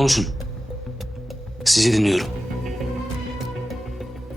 Konuşun. Sizi dinliyorum.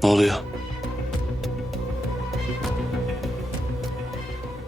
Ne oluyor?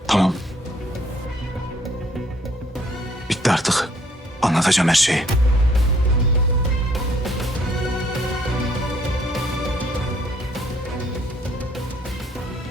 Tamam. Bitti artık. Anlatacağım her şeyi.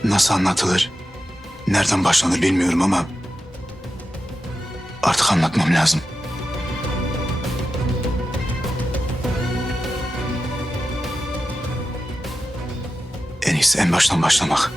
Nasıl anlatılır? Nereden başlanır bilmiyorum ama artık anlatmam lazım. İyisi en baştan başlamak.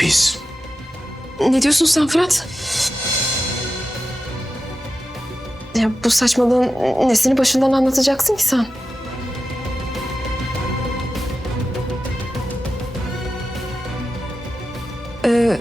Biz Ne diyorsun sen Fırat? Ya bu saçmalığın nesini başından anlatacaksın ki sen? Ee,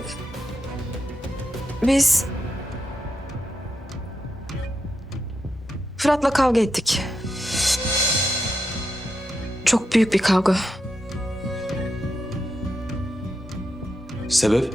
biz Fırat'la kavga ettik. Çok büyük bir kavga. Sebep?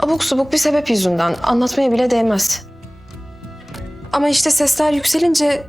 Abuk subuk bir sebep yüzünden anlatmaya bile değmez. Ama işte sesler yükselince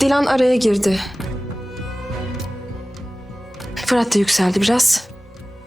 Dilan araya girdi. Fırat da yükseldi biraz.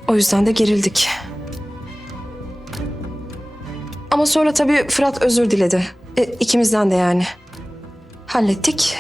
O yüzden de gerildik. Ama sonra tabii Fırat özür diledi. E, ikimizden de yani. Hallettik.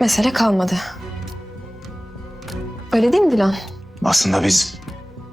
Mesele kalmadı. Öyle değil mi Dilan? aslında biz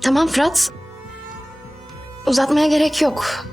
Tamam Fırat. Uzatmaya gerek yok.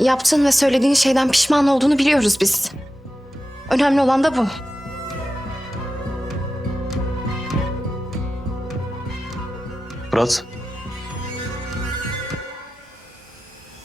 Yaptığın ve söylediğin şeyden pişman olduğunu biliyoruz biz. Önemli olan da bu. Fırat.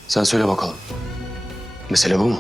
Sen söyle bakalım. Mesele bu mu?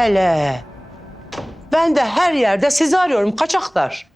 Hele. Ben de her yerde sizi arıyorum kaçaklar.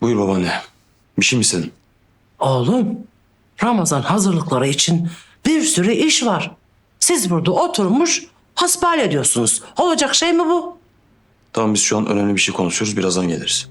Buyur babaanne. Bir şey mi istedin? Oğlum, Ramazan hazırlıkları için bir sürü iş var. Siz burada oturmuş hasbihal ediyorsunuz. Olacak şey mi bu? Tamam biz şu an önemli bir şey konuşuyoruz. Birazdan geliriz.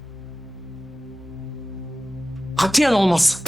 Katiyen olmaz.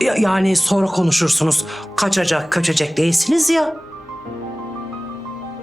Ya- yani sonra konuşursunuz. Kaçacak, köçecek değilsiniz ya.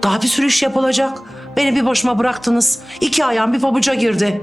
Daha bir sürü iş yapılacak. Beni bir başıma bıraktınız. İki ayağım bir pabuca girdi.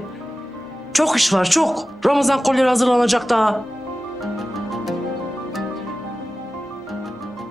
Çok iş var, çok. Ramazan kolları hazırlanacak daha.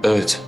Evet.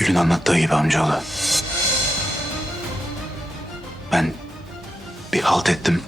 Gül'ün anlattığı gibi amcaoğlu. Ben bir halt ettim.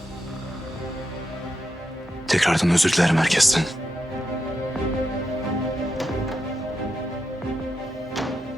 Tekrardan özür dilerim herkesten.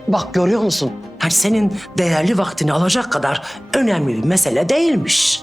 Bak görüyor musun? Hani senin değerli vaktini alacak kadar önemli bir mesele değilmiş.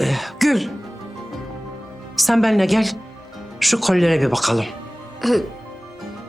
Ee, Gül. Sen benimle gel. Şu kollere bir bakalım.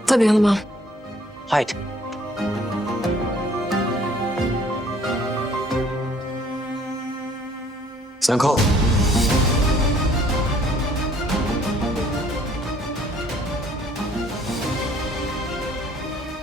Tabii hanımam. Haydi. Sen kal.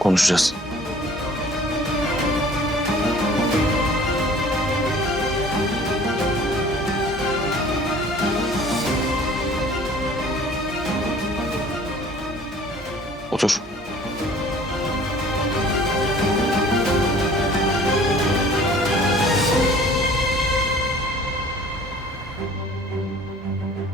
Konuşacağız.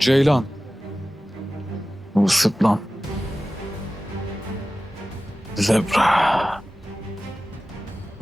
Ceylan. Bu Sıtlan. Zebra.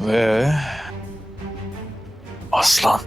Ve... Aslan.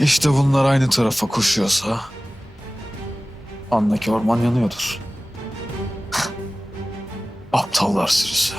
İşte bunlar aynı tarafa koşuyorsa... Anla ki orman yanıyordur. Aptallar sürüsü.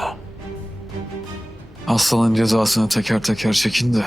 Aslanın cezasını teker teker çekin de...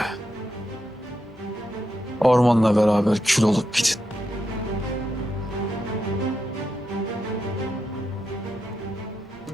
Ormanla beraber kül olup gidin.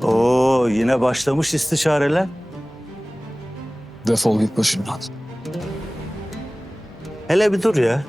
Oo yine başlamış istişareler. Defol git başımdan. Hele bir dur ya.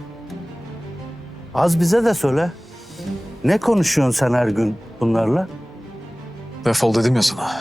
Az bize de söyle. Ne konuşuyorsun sen her gün bunlarla? Defol dedim ya sana.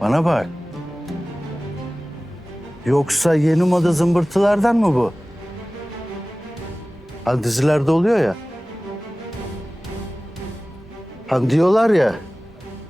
Bana bak. Yoksa yeni moda zımbırtılardan mı bu? Hani dizilerde oluyor ya. Hani diyorlar ya.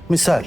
Misal.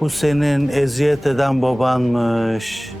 Bu senin eziyet eden babanmış.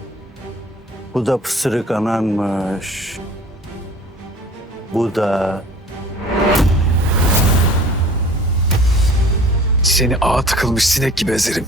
Bu da pısırık ananmış. Bu da Seni ağa tıkılmış sinek gibi ezerim.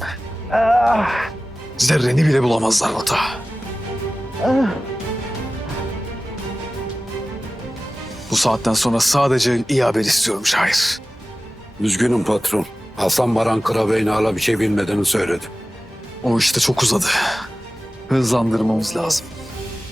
Zerreni bile bulamazlar orada. Bu saatten sonra sadece iyi haber istiyorum şair. Üzgünüm patron. Hasan Baran Kırabey'in hala bir şey bilmediğini söyledi. O işte çok uzadı. Hızlandırmamız lazım.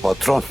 Patron.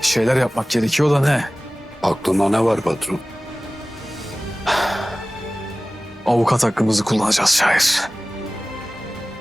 Bir şeyler yapmak gerekiyor da ne? Aklında ne var patron? Avukat hakkımızı kullanacağız şair.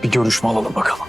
Bir görüşme alalım bakalım.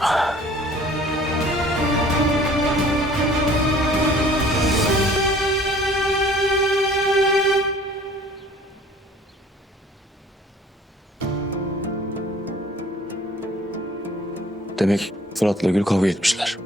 Demek Fırat'la Gül kavga etmişler.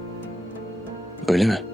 Öyle mi?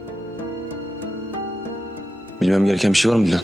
Bilmem gereken bir şey var mı Dilan?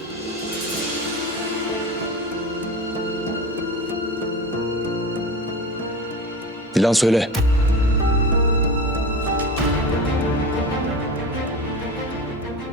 Dilan söyle.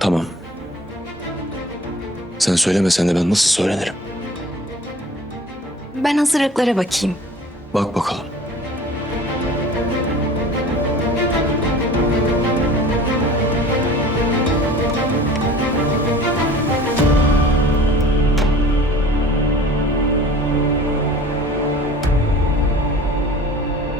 Tamam. Sen söylemesen de ben nasıl söylenirim? Ben hazırlıklara bakayım. Bak bakalım.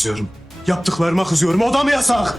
Kızıyorum. Yaptıklarıma kızıyorum. O da mı yasak?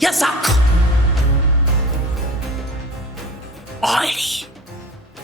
Yasak. Aileyi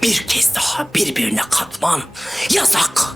bir kez daha birbirine katman yasak.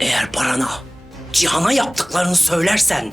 Eğer Baran'a, Cihan'a yaptıklarını söylersen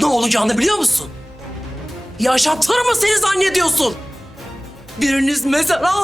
ne olacağını biliyor musun? Yaşatır mı seni zannediyorsun? Biriniz mezara,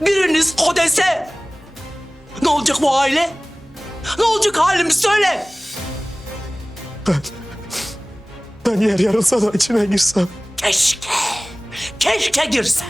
biriniz kodese. Ne olacak bu aile? Ne olacak halimiz söyle. Ben yer yarılsa da içine girsem. Keşke, keşke girse.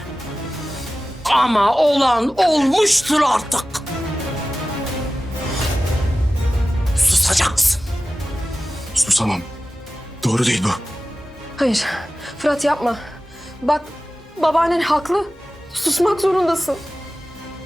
Ama olan olmuştur artık. Susacaksın. Susamam. Doğru değil bu. Hayır. Fırat yapma. Bak babaannen haklı. Susmak zorundasın.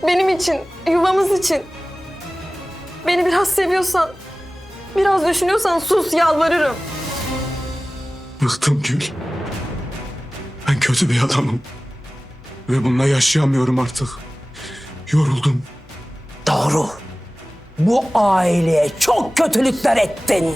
Benim için, yuvamız için. Beni biraz seviyorsan, biraz düşünüyorsan sus yalvarırım. Bıktım Gül. Ben kötü bir adamım. Ve bununla yaşayamıyorum artık. Yoruldum. Doğru. Bu aileye çok kötülükler ettin.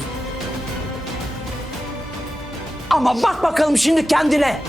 Ama bak bakalım şimdi kendine.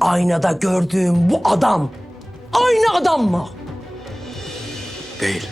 Aynada gördüğüm bu adam aynı adam mı? Değil.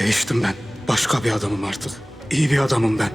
Değiştim ben. Başka bir adamım artık. İyi bir adamım ben.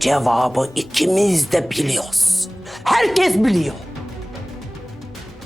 Cevabı ikimiz de biliyoruz. Herkes biliyor.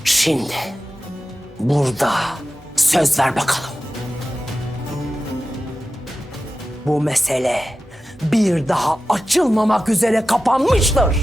Şimdi burada söz ver bakalım. Bu mesele bir daha açılmamak üzere kapanmıştır.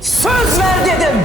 Söz ver dedim.